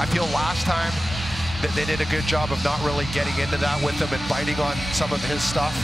I feel last time that they did a good job of not really getting into that with him and biting on some of his stuff.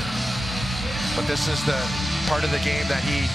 But this is the part of the game that he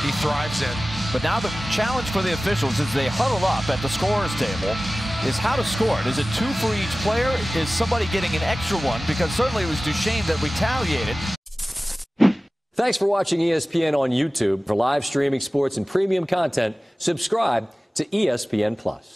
he thrives in. But now the challenge for the officials as they huddle up at the scorer's table is how to score it. Is it two for each player? Is somebody getting an extra one? Because certainly it was Duchene that retaliated. Thanks for watching ESPN on YouTube. For live streaming sports and premium content, subscribe to ESPN Plus.